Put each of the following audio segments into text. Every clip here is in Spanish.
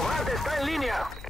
BAT está en línea.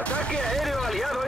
Ataque aéreo aliado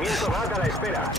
Movimiento BAT a la espera.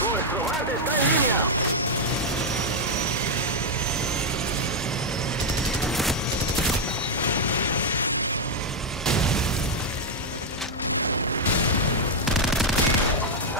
Nuestro BAT está en línea.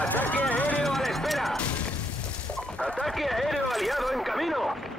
Ataque aéreo a la espera. Ataque aéreo aliado en camino.